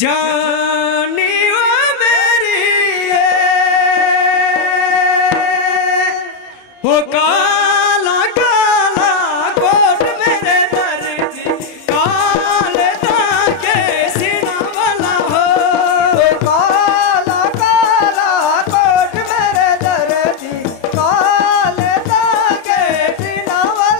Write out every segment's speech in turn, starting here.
Jai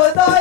बता